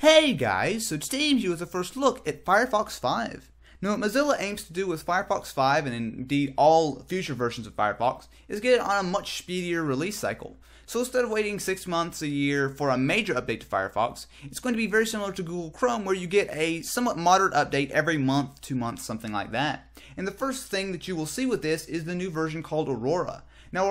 Hey guys, so today I'm here with a first look at Firefox 5. Now what Mozilla aims to do with Firefox 5 and indeed all future versions of Firefox is get it on a much speedier release cycle. So instead of waiting 6 months a year for a major update to Firefox, it's going to be very similar to Google Chrome where you get a somewhat moderate update every month, 2 months, something like that. And the first thing that you will see with this is the new version called Aurora. Now,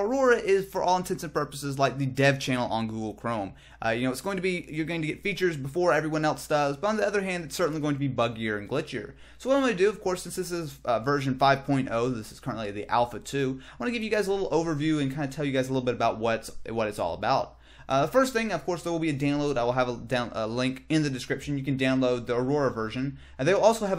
Aurora is, for all intents and purposes, like the dev channel on Google Chrome. Uh, you know, it's going to be, you're going to get features before everyone else does, but on the other hand, it's certainly going to be buggier and glitchier. So what I'm going to do, of course, since this is uh, version 5.0, this is currently the Alpha 2, I want to give you guys a little overview and kind of tell you guys a little bit about what's, what it's all about. Uh, the first thing, of course, there will be a download. I will have a, down, a link in the description. You can download the Aurora version. And they'll also have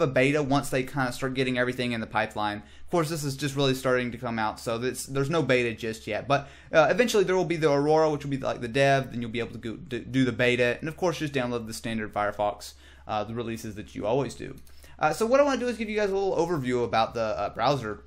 a beta once they kind of start getting everything in the pipeline. Of course, this is just really starting to come out, so this, there's no beta just yet. But uh, eventually there will be the Aurora, which will be like the dev. Then you'll be able to go, do the beta. And of course, just download the standard Firefox, uh, the releases that you always do. Uh, so what I want to do is give you guys a little overview about the uh, browser.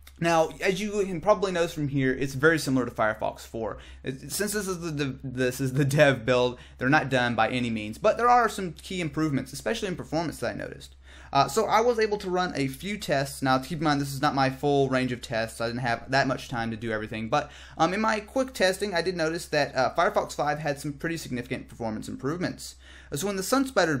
Now, as you can probably notice from here, it's very similar to Firefox 4. since this is the this is the dev build, they're not done by any means, but there are some key improvements, especially in performance that I noticed. Uh, so I was able to run a few tests. Now, keep in mind, this is not my full range of tests. I didn't have that much time to do everything. But um, in my quick testing, I did notice that uh, Firefox 5 had some pretty significant performance improvements. So in the SunSpider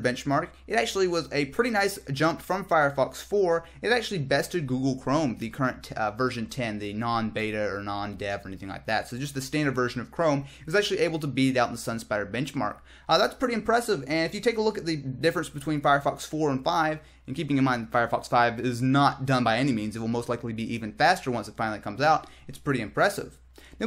benchmark, it actually was a pretty nice jump from Firefox 4. It actually bested Google Chrome, the current uh, version 10, the non-beta or non-dev or anything like that. So just the standard version of Chrome was actually able to beat out in the SunSpider benchmark. Uh, that's pretty impressive. And if you take a look at the difference between Firefox 4 and 5, and keeping in mind Firefox 5 is not done by any means, it will most likely be even faster once it finally comes out, it's pretty impressive. Now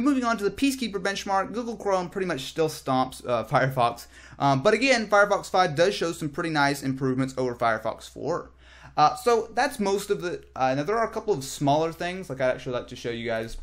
moving on to the Peacekeeper benchmark, Google Chrome pretty much still stomps uh, Firefox. Um, but again, Firefox 5 does show some pretty nice improvements over Firefox 4. Uh, so that's most of the, uh, now there are a couple of smaller things, like I'd actually like to show you guys.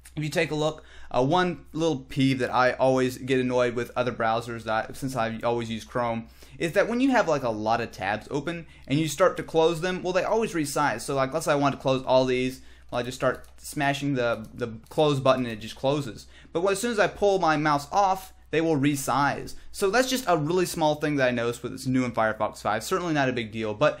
If you take a look, uh, one little peeve that I always get annoyed with other browsers that since I always use Chrome is that when you have like a lot of tabs open and you start to close them, well they always resize. So like let's say I want to close all these, well, I just start smashing the, the close button and it just closes. But as soon as I pull my mouse off, they will resize. So that's just a really small thing that I noticed with this new in Firefox 5. Certainly not a big deal, but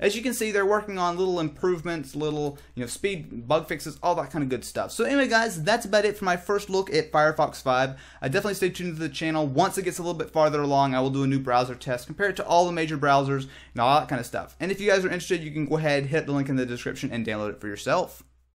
as you can see, they're working on little improvements, little you know speed bug fixes, all that kind of good stuff. So anyway, guys, that's about it for my first look at Firefox 5. I definitely stay tuned to the channel. Once it gets a little bit farther along, I will do a new browser test, compare it to all the major browsers, and all that kind of stuff. And if you guys are interested, you can go ahead, hit the link in the description, and download it for yourself.